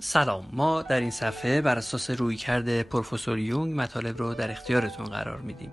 سلام. ما در این صفحه بر اساس رویکرد پروفسور یونگ مطالب رو در اختیارتون قرار میدیم.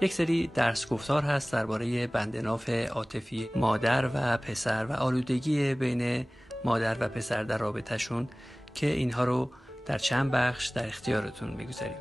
یک سری درس گفتار هست درباره بندناف عاطفی مادر و پسر و آلودگی بین مادر و پسر در رابطهشون که اینها رو در چند بخش در اختیارتون می‌گذاریم.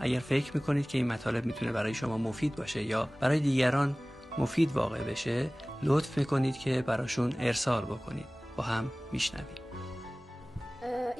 اگر فکر می‌کنید که این مطالب می‌تونه برای شما مفید باشه یا برای دیگران مفید واقع بشه لطف می‌کنید که براشون ارسال بکنید. با هم میشنویم.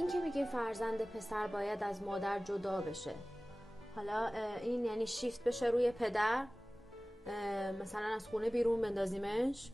این که میگه فرزند پسر باید از مادر جدا بشه. حالا این یعنی شیفت بشه روی پدر مثلا از خونه بیرون بندازیمش.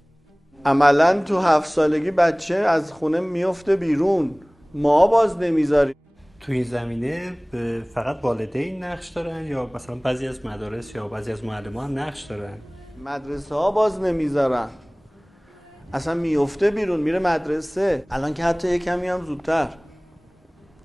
عملا تو هفت سالگی بچه از خونه میفته بیرون. ما باز نمی‌ذاریم. تو این زمینه فقط والدین نقش دارن یا مثلا بعضی از مدارس یا بعضی از معلمان نقش دارن؟ مدرسه ها باز نمی‌ذارن. اصلا میفته بیرون میره مدرسه. الان که حتی یه کمی هم زودتر.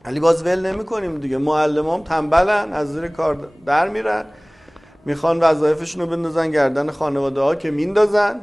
ولی باز ول نمی کنیم دیگه. معلم تنبلن از زیر کار در میرن. می‌خوان وظایفشون رو بندازن گردن خانواده ها که میندازن.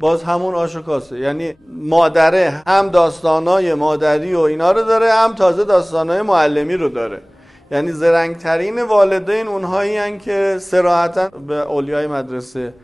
باز همون آش یعنی مادره هم داستانای مادری و اینا رو داره هم تازه داستانای معلمی رو داره. یعنی زرنگترین والدین اونهایی که سراحتا به اولیای مدرسه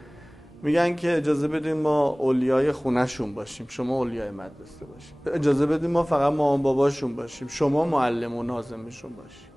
میگن که اجازه بدیم ما اولیای خونهشون باشیم شما اولیای مدرسه باشیم. اجازه بدیم ما فقط مامان باباشون باشیم شما معلم و نازمشون باشیم.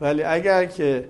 ولی اگر که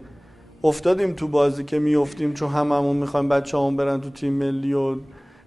افتادیم تو بازی که میافتیم چون هممون می‌خوایم بچه‌هامون برن تو تیم ملی و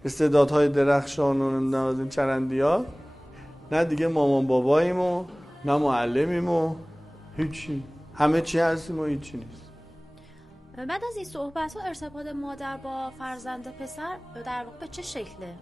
استعدادهای درخشان و نوازین چرندی ها نه دیگه مامان باباییم و نه معلمیم و هیچی. همه چی هستیم و هیچی نیست. بعد از این صحبت ها ارتباط مادر با فرزند پسر در واقع به چه شکله؟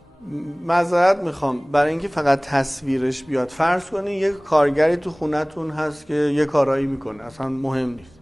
مذارت می‌خوام. برای اینکه فقط تصویرش بیاد. فرض کنید یک کارگری تو خونتون هست که یه کارایی می‌کنه. اصلا مهم نیست.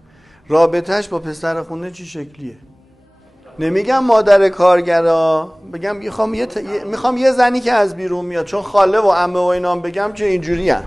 رابطهش با پسر خونه چی شکلیه؟ نمیگم مادر کارگرا. بگم می‌خوام یه, می‌خوام یه زنی که از بیرون میاد. چون خاله و عمه و اینام بگم چه اینجوری هم.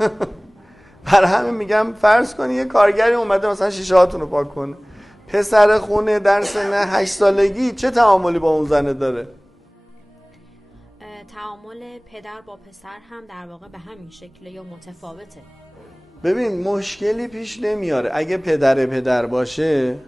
برای همین میگم فرض کنی یه کارگری اومده مثلا شیشه هاتون رو پاک کنه. پسر خونه در سن هشت سالگی چه تعاملی با اون زنه داره؟ تعامل پدر با پسر هم در واقع به همین شکله یا متفاوته. ببین مشکلی پیش نمیاره. اگه پدر پدر باشه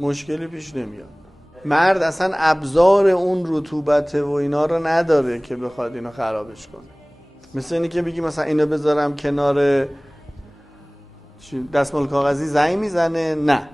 مشکلی پیش نمیاد. مرد اصلا ابزار اون رطوبت و اینا رو نداره که بخواد اینو خرابش کنه. مثل اینی که بگی مثلا اینو بذارم کنار دستمال کاغذی زنگ می‌زنه؟ نه.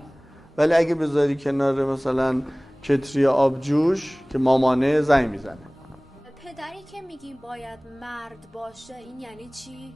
ولی اگه بذاری کنار مثلا کتری آبجوش که مامانه زنگ می‌زنه. پدری که میگیم باید مرد باشه این یعنی چی؟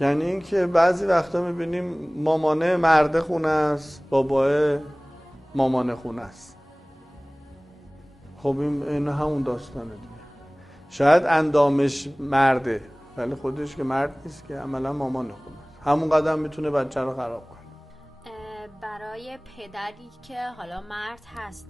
یعنی اینکه بعضی وقتا می‌بینیم مامانه مرد خونه است باباه مامانه خونه است. خب این همون داستانه دیگه. شاید اندامش مرده ولی خودش که مرد نیست که عملا مامان خونه همون قدم می‌تونه بچه رو خراب کنه. برای پدری که حالا مرد هست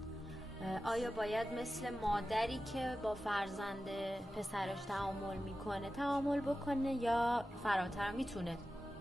آیا باید مثل مادری که با فرزند پسرش تعامل می‌کنه تعامل بکنه یا فراتر می‌تونه؟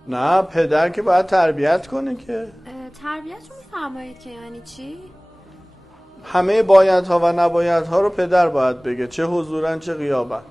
نه پدر که باید تربیت کنه که. تربیت رو میفرمایید که یعنی چی؟ همه بایدها و نبایدها رو پدر باید بگه. چه حضورن چه غیابن.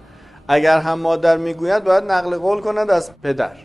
اگر هم مادر می‌گوید باید نقل قول کند از پدر.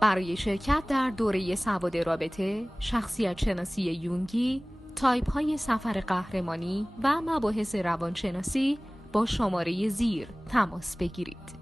برای شرکت در دوره سواد رابطه شخصیت شناسی یونگی تایپ های سفر قهرمانی و مباحث روانشناسی با شماره زیر تماس بگیرید.